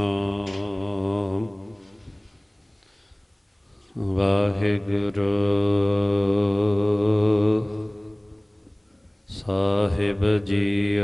ਸਤਨਾਮ ਵਾਹਿਗੁਰੂ ਸਾਹਿਬ ਜੀ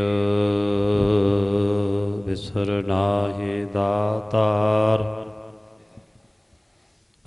ਵਿਸਰਨਾਹੀ ਦਾਤਾਰ।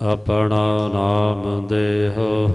ਆਪਣਾ ਨਾਮ ਦੇਹੋ।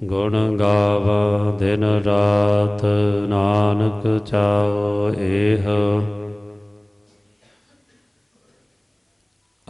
ਗੁਣ ਗਾਵਾ ਦਿਨ ਰਾਤ, ਨਾਨਕ ਚਾਓ ਏਹ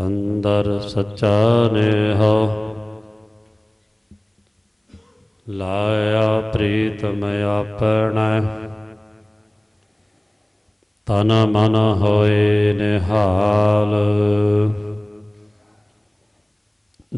ਅੰਦਰ ਸੱਚਾ ਨੇਹੋ। ਲਾਇਆ ਪ੍ਰੀਤਮ ਆਪਣਾ। ਤਨ ਮਨ ਹੋਏ ਨਿਹਾਲ।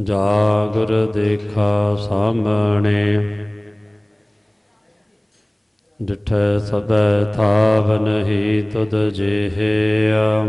ਜਾਗਰ ਦੇਖਾ ਸਾਹਮਣੇ। ਡਿਠੈ ਸਭੈ ਥਾਵਨ ਹੀ ਤੁਧ ਜਿਹਿਆ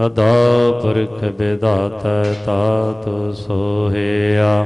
ਵਦਾ ਪੁਰਖ ਬਿਦਾਤੈ ਤਾਤ ਸੋਹਿਆ।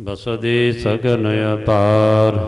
ਬਸਦੀ ਸਗਨ ਅਪਾਰ।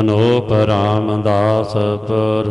ਅਨੋਪ ਰਾਮਦਾਸ ਪਰ।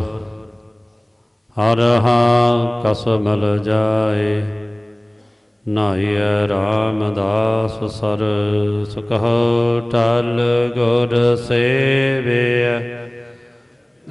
ਹਰ ਹਾਂ ਕਸਮਲ ਜਾਏ। ਨਾਈਐ ਰਾਮਦਾਸ ਸਰ ਸੁਖੋ ਟਲ ਗੁਰ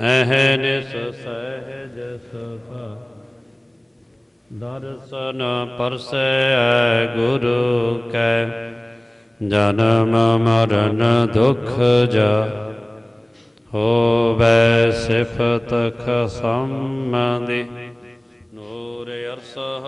ਸੇਵਿਆ ਅਹਨਿਸ ਸਹਿਜ ਸਭਾ। ਦਰਸ਼ਨ ਪਰਸੈ ਗੁਰੂ ਕੈ, ਜਨਮ ਮਰਨ ਦੁਖ ਜਾ। ਹੋਵੈ ਸਿਫਤ ਖਸਮਦੀ ਨੂਰ ਅਰਸਹ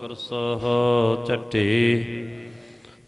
ਕਰਸਹ ਚਟੀ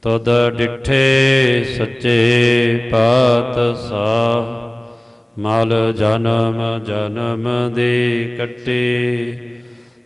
ਤਦ ਡਿਠੇ ਸੱਚੇ ਪਾਤਸ਼ਾਹ। ਮਲ ਜਨਮ ਜਨਮ ਦੀ ਕੱਟੀ,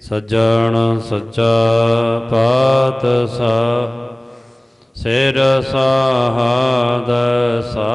ਸੱਜਣ ਸੱਚਾ ਪਾਤਸ਼ਾਹ, ਸਿਰ ਸਾਹਦ ਸਾ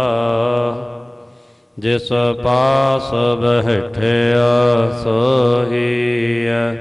ਜਿਸ ਪਾਸ ਬਹਿਠਿਆ ਸੋਹੀਐ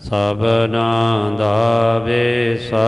ਸਭਨਾ ਦਾ ਵੇਸਾ।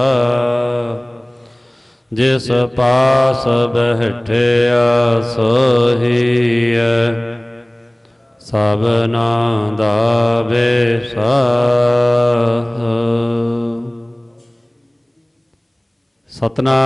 ਜਿਸ ਪਾਸ ਬਹਿਠਿਆ ਸੋਹੀਐ ਸਭਨਾ ਦਾ ਵੇਸਾ ਸਤਨਾਮ।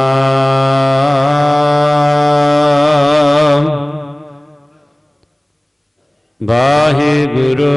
ਵਾਹਿਗੁਰੂ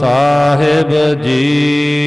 ਸਾਹਿਬ ਜੀ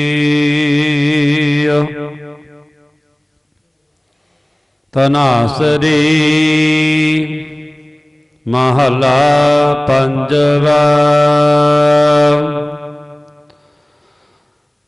ਤਨਾਸਰੀ ਮਹਲਾ ਪੰਜਵਾ।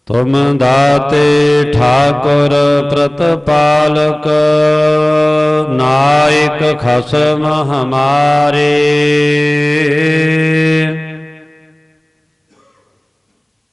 ਤੁਮ ਦਾਤੇ ਠਾਕੁਰ ਪ੍ਰਤਪਾਲਕ ਨਾਇਕ ਖਸਮ ਹਮਾਰੇ।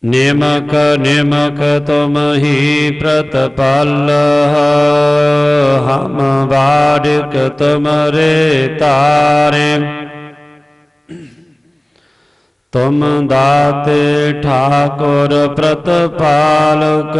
ਨਿਮਕ ਨਿਮਕ ਤੁਮ ਹੀ ਪ੍ਰਤਪਾਲ ਹਮ ਬਾਰਿਕ ਤੁਮਰੇ ਤਾਰੇ ਤੁਮ ਦਾਤੇ ਠਾਕੁਰ ਪ੍ਰਤਪਾਲਕ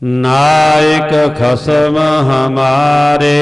ਨਾਇਕ ਖਸਮ ਹਮਾਰੇ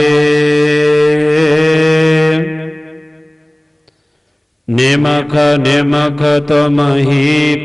ਨਿਮਖ ਨਿਮਖ ਤੁਮ ਹੀ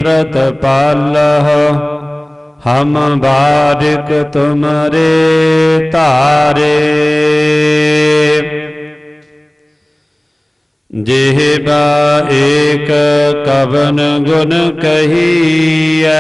ਹਮ ਬਾਰਿਕ ਤੁਮਰੇ ਤਾਰੇ ਜਿਹਬਾ ਏਕ ਕਵਨ ਗੁਣ ਕਹੀਐ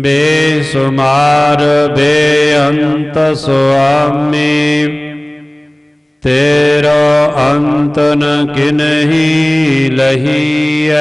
ਬੇਸੁਮਾਰ ਬੇਅੰਤ ਸੁਆਮੀ ਤੇਰਾ ਅੰਤ ਨ ਕਿਨਹੀ ਲਹੀਐ।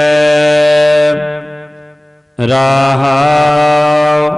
ਰਾਹਾਉ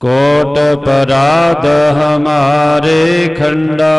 ਕੋਟ ਪਰਾਧ ਹਮਾਰੇ ਖੰਡਾ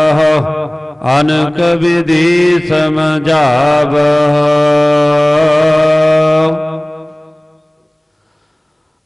ਅਨਕ ਵਿਧੀ ਸਮਝਾਵ।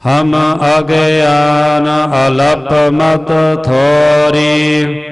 ਹਮ ਅਗਿਆਨ ਅਲਪ ਮਤ ਥੋਰੀ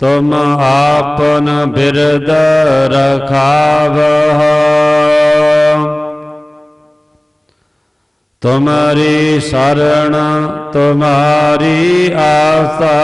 ਤੁਮ ਆਪਨ ਬਿਰਦ ਰਖਾਵ ਤੁਮਰੀ ਸਰਣ ਤੁਮਾਰੀ ਆਸਾ,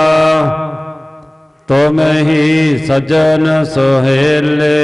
ਤੁਮ ਹੀ ਸਜਨ ਸੁਹੇਲੇ।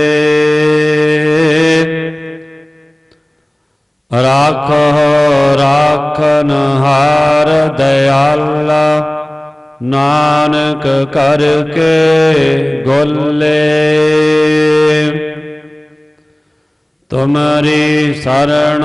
ਰਾਖੋ ਰਾਖਨ ਹਾਰ ਦਇਆਲਾ ਨਾਨਕ ਕਰਕੇ ਗੋਲੇ। ਤੁਮਰੀ ਸਰਣ,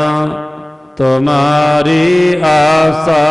ਤੁਮਾਰੀ ਆਸਾ।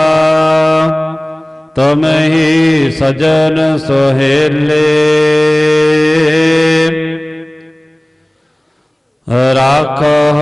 ਤੁਮ ਹੀ ਸਜਨ ਸੁਹੇਲੇ। ਰਾਖੋ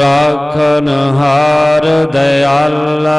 ਰਾਖਨ ਹਾਰ ਦਇਆਲਾ।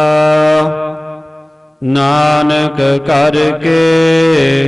ਨਾਨਕ ਕਰਕੇ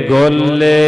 ਗੋਲੇ।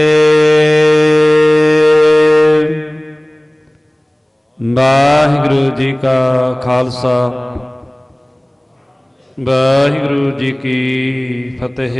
ਵਾਹਿਗੁਰੂ ਜੀ ਕਾ ਖਾਲਸਾ। ਵਾਹਿਗੁਰੂ ਜੀ ਕੀ ਫਤਿਹ।